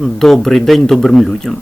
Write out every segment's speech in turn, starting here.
Добрий день добрим людям.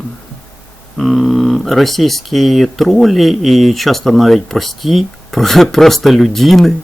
Російські тролі і часто навіть прості, просто людіни.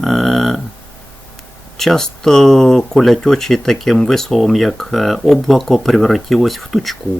е, Часто колять очі таким висловом, як е, облако превратилось в тучку.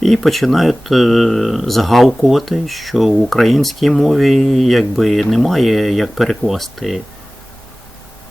І починають е, загавкувати, що в українській мові якби немає як перекласти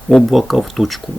облака в тучку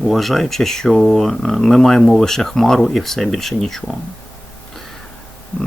вважаючи, що е, ми маємо лише хмару і все більше нічого. Е,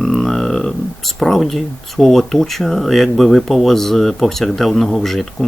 Справді, слово туча якби випало з повсякденного вжитку,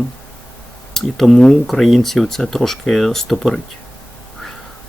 і тому українців це трошки стопорить.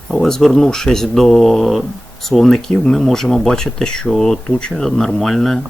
Але звернувшись до словників, ми можемо бачити, що туча нормальне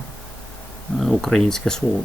е, українське слово.